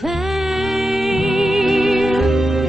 Fame,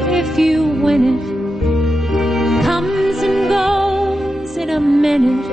if you win it, comes and goes in a minute.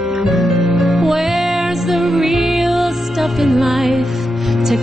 Where's the real stuff in life to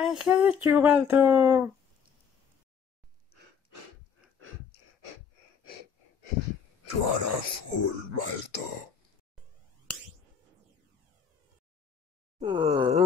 I hate you, Balto. You are a fool, Balto. We love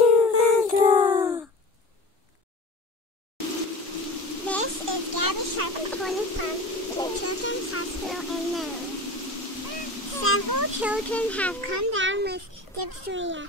you, Balto. This is Gabby Sharp reporting from the Children's Hospital in Maryland. Several children have come down with diphtheria,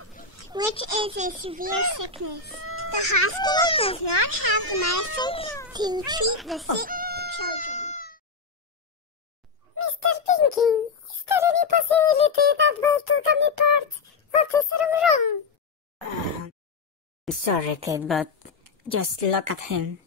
which is a severe sickness. The hospital does not have the medicine to treat the sick children. Mr. Pinky, is there any possibility that Balto can be part of the serum run? I'm sorry, kid, but just look at him.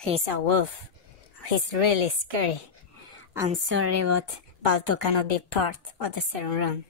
He's a wolf. He's really scary. I'm sorry, but Balto cannot be part of the serum run.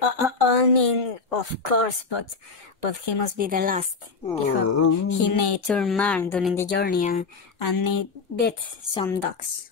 Uh, uh, I mean, of course, but but he must be the last. Because he may turn man during the journey and, and may beat some dogs.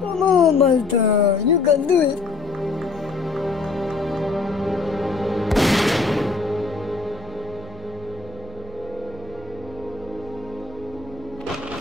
Come on, Balto, You can do it. Um,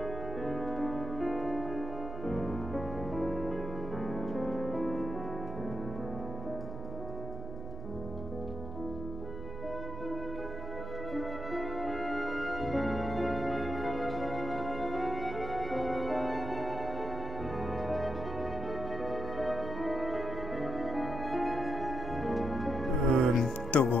Togo.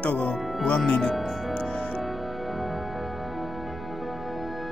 Togo, one minute.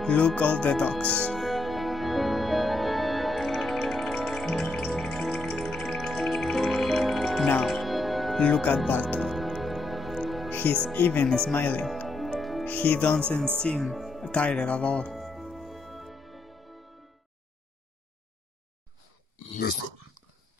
Look all the dogs. Now, look at Balto. He's even smiling. He doesn't seem tired at all. Listen,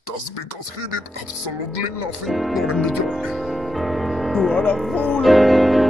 that's because he did absolutely nothing during the journey. You are a fool.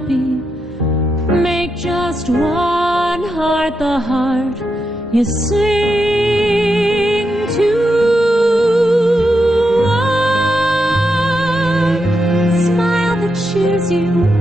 happy. Make just one heart the heart you sing to. One smile that cheers you.